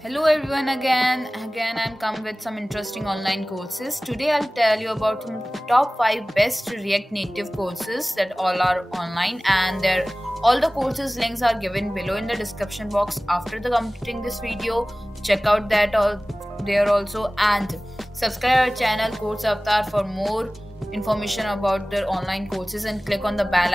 Hello everyone again. Again I'm come with some interesting online courses. Today I'll tell you about top 5 best React Native courses that all are online and they all the courses links are given below in the description box after the completing this video. Check out that all there also and subscribe our channel Course Avatar for more information about their online courses and click on the bell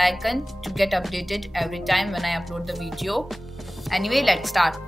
icon to get updated every time when I upload the video. Anyway, let's start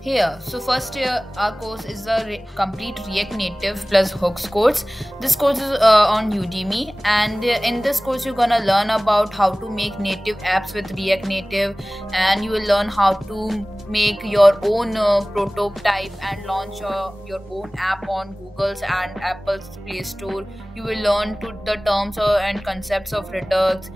here so first uh, our course is a re complete react native plus hooks course. This course is uh, on udemy and uh, in this course you're gonna learn about how to make native apps with react native and you will learn how to make your own uh, prototype and launch uh, your own app on google's and apple's play store. You will learn to the terms uh, and concepts of redux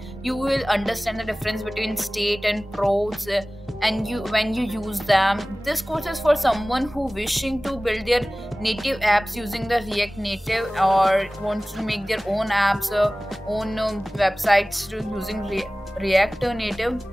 you will understand the difference between state and props and you when you use them. This course is for someone who wishing to build their native apps using the react native or wants to make their own apps uh, own um, websites using Re- react native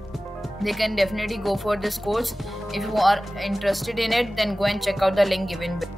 they can definitely go for this course. If you are interested in it then go and check out the link given below.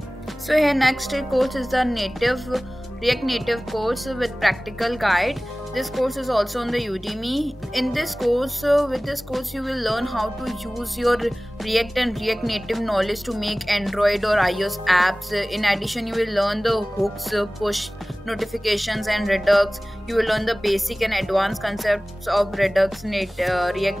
So here next course is the native react native course with practical guide. This course is also on the udemy. In this course uh, with this course you will learn how to use your react and react native knowledge to make android or ios apps. In addition you will learn the hooks uh, push notifications and redux. You will learn the basic and advanced concepts of redux nat- uh, react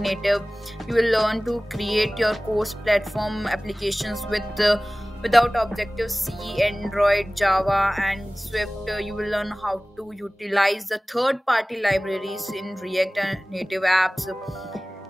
native. You will learn to create your cross platform applications with the without objective c android java and swift uh, you will learn how to utilize the third party libraries in react and native apps.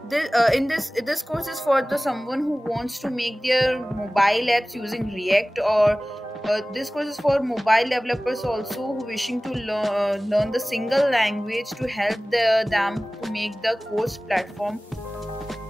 This, uh, in this this course is for the someone who wants to make their mobile apps using react or uh, this course is for mobile developers also who wishing to learn, uh, learn the single language to help the, them to make the cross platform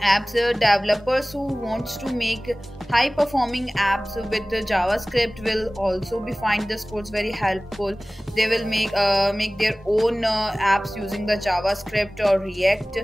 apps developers who wants to make high performing apps with the javascript will also be find this course very helpful. They will make uh, make their own uh, apps using the javascript or react.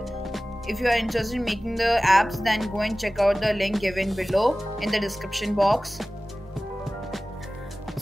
If you are interested in making the apps then go and check out the link given below in the description box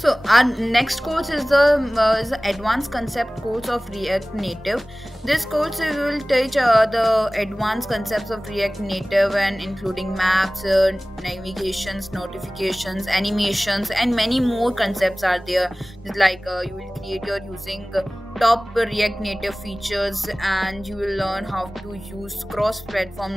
so our next course is the uh, is the advanced concept course of react native. This course will teach uh, the advanced concepts of react native and including maps uh, navigations notifications animations and many more concepts are there. Like uh, you will create your using top react native features and you will learn how to use cross platform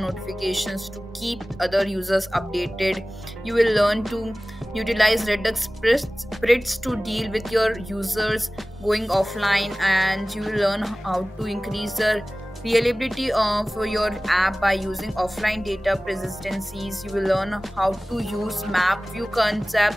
notifications to keep other users updated. You will learn to utilize redux scripts to deal with your users going offline and you will learn how to increase the reliability of your app by using offline data persistencies you will learn how to use map view concept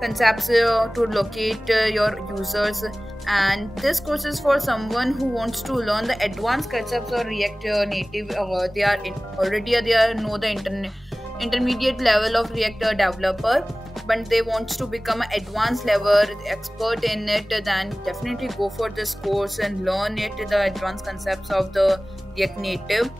concepts uh, to locate uh, your users and this course is for someone who wants to learn the advanced concepts of react native uh, they are in, already they are know the internet intermediate level of react developer but they want to become an advanced level expert in it then definitely go for this course and learn it the advanced concepts of the react native.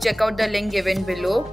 Check out the link given below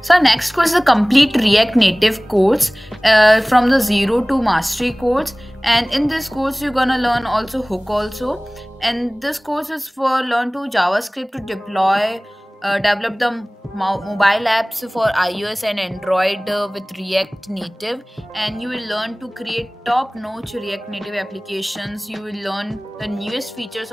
so next course is a complete React Native course uh, from the zero to mastery course. And in this course you're gonna learn also hook also. And this course is for learn to JavaScript to deploy uh, develop the mobile apps for iOS and Android uh, with React Native, and you will learn to create top notch React Native applications. You will learn the newest features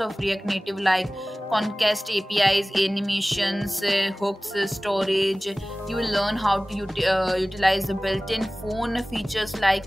of React Native like Context APIs, animations, uh, hooks, uh, storage. You will learn how to ut- uh, utilize the built in phone features like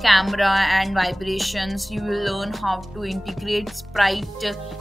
camera and vibrations you will learn how to integrate Stripe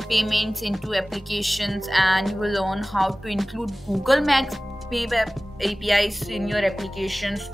payments into applications and you will learn how to include google maps pay apis in your applications.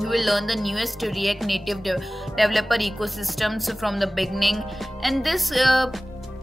You will learn the newest react native de- developer ecosystems from the beginning. And this uh,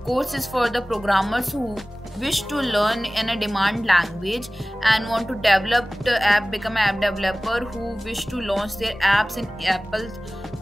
course is for the programmers who wish to learn in a demand language and want to develop the app become an app developer who wish to launch their apps in apple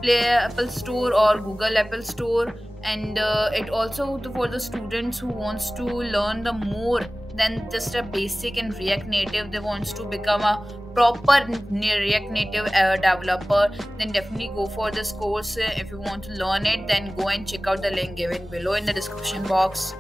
play apple store or google apple store. And uh, it also for the students who wants to learn the more than just a basic in react native they wants to become a proper react native uh, developer then definitely go for this course. If you want to learn it then go and check out the link given below in the description box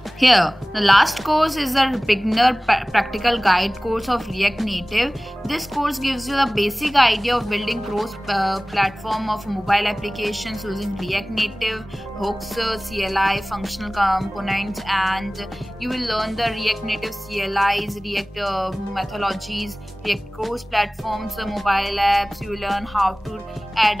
here, the last course is a beginner practical guide course of React Native. This course gives you the basic idea of building cross uh, platform of mobile applications using React Native, hooks, CLI, functional components, and you will learn the React Native CLIs, React uh, methodologies, React cross platforms, mobile apps. You will learn how to add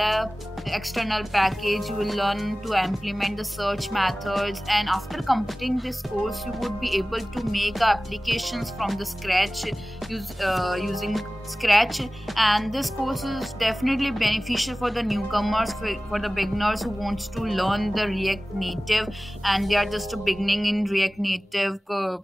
a external package you will learn to implement the search methods and after completing this course you would be able to make applications from the scratch use, uh, using scratch. And this course is definitely beneficial for the newcomers for, for the beginners who wants to learn the react native. And they are just beginning in react native uh,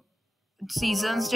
seasons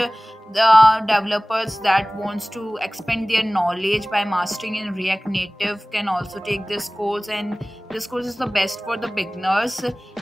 the developers that wants to expand their knowledge by mastering in react native can also take this course and this course is the best for the beginners.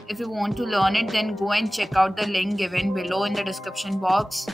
If you want to learn it then go and check out the link given below in the description box.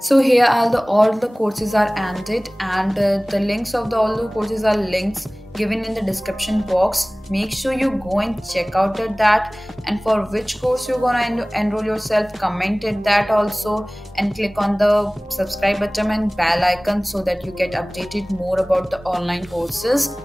So here all the all the courses are ended and uh, the links of the all the courses are links given in the description box. Make sure you go and check out at that. And for which course you're gonna en- enroll yourself comment it that also. And click on the subscribe button and bell icon so that you get updated more about the online courses.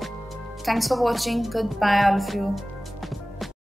Thanks for watching. Goodbye all of you